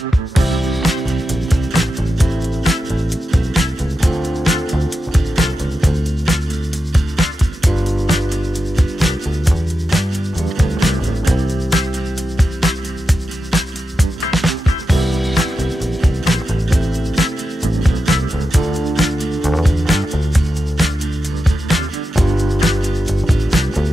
Bye.